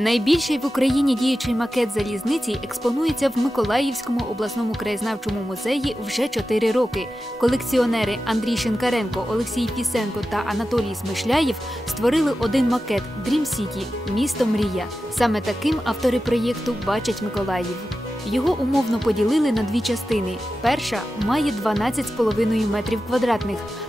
Найбільший в Україні діючий макет залізниці експонується в Миколаївському обласному краєзнавчому музеї вже 4 роки. Колекціонери Андрій Шинкаренко, Олексій Пісенко та Анатолій Смишляєв створили один макет Дрім Сіті місто Мрія. Саме таким автори проєкту бачать Миколаїв. Його умовно поділили на дві частини. Перша має 12,5 метрів квадратних,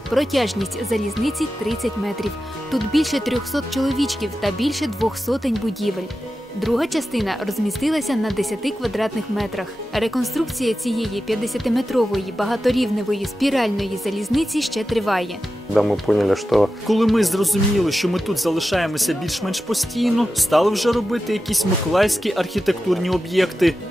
протяжність залізниці 30 метрів. Тут більше 300 чоловічків та більше двох сотень будівель. Друга частина розмістилася на 10 квадратних метрах. Реконструкція цієї 50-метрової багаторівневої спіральної залізниці ще триває. Когда мы поняли, что Коли ми зрозуміли, що ми тут залишаємося більш-менш постійно, стали вже робити якісь миколаївські архітектурні об'єкти.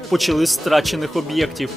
Почали з страчених об'єктів.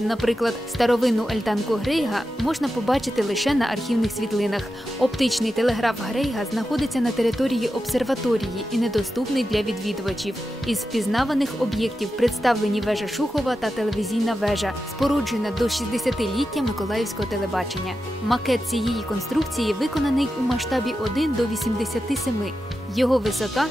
Наприклад, старовинну альтанку Грейга можна побачити лише на архівних світлинах. Оптичний телеграф Грейга знаходиться на території обсерваторії і недоступний для відвідувачів. Із впізнаваних об'єктів представлені вежа Шухова та телевізійна вежа, споруджена до 60-ліття Миколаївського телебачення. Макет цієї конструкції виконаний у масштабі 1 до 87. Його висота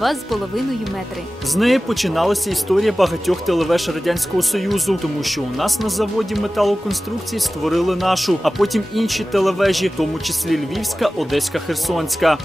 2,5 метри. З неї починалася історія багатьох телевеж радянського союзу, тому що у нас на заводі металоконструкцій створили нашу, а потім інші телевежі, в тому числі Львівська, Одеська, Херсонська.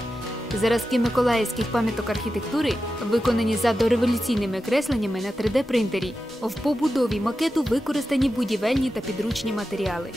Зразки миколаївських пам'яток архітектури виконані за дореволюційними кресленнями на 3D-принтері. В побудові макету використані будівельні та підручні матеріали.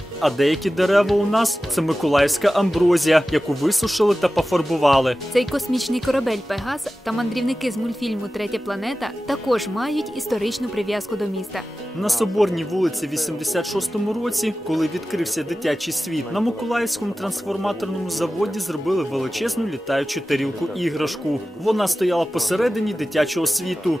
А деякі дерева у нас це миколаївська амброзія, яку висушили та пофарбували. Цей космічний корабель Пегас та мандрівники з мультфільму Третя планета також мають історичну прив'язку до міста. На соборній вулиці в 86-му році, коли відкрився дитячий світ, на Миколаївському трансформаторному заводі зробили величезну літаючу тарілку іграшку. Вона стояла посередині дитячого світу,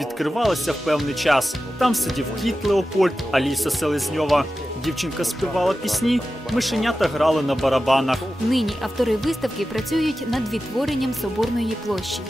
відкривалася в певний час. Там сидів кіт Леопольд, Аліса Селезньова. Дівчинка співала пісні, мишенята грали на барабанах. Нині автори виставки працюють над відтворенням соборної площі.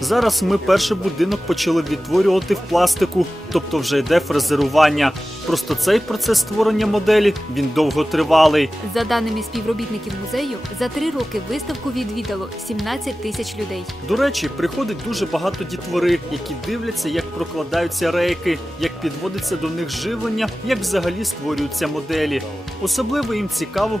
Зараз ми перший будинок почали відтворювати в пластику, тобто вже йде фрезерування. Просто цей процес створення моделі він довготривалий. За даними співробітників музею, за три роки виставку відвідало 17 тисяч людей. До речі, приходить дуже багато дітвори, які дивляться, як прокладаються рейки, як підводиться до них живлення, як взагалі створюються моделі. Особливо їм цікаво,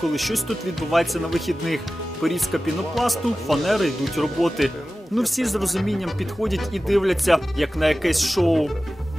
коли щось тут відбувається на вихідних. Порізка пінопласту, фанери йдуть роботи. Ну всі з розумінням підходять і дивляться, як на якесь шоу.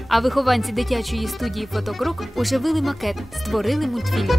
А вихованці дитячої студії Фотокрок оживили макет, створили мультфільм.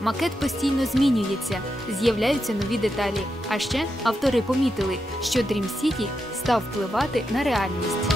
Макет постійно змінюється, з'являються нові деталі. А ще автори помітили, що Dream City став впливати на реальність.